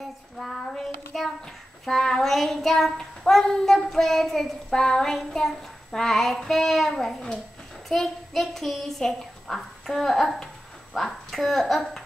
It's falling down, falling down. When the bridge is falling down, right there with me. take the keys and walk her up, walk her up,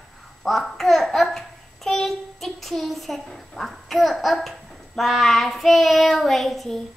walk her up. Take the keys and walk her up, my fair lady.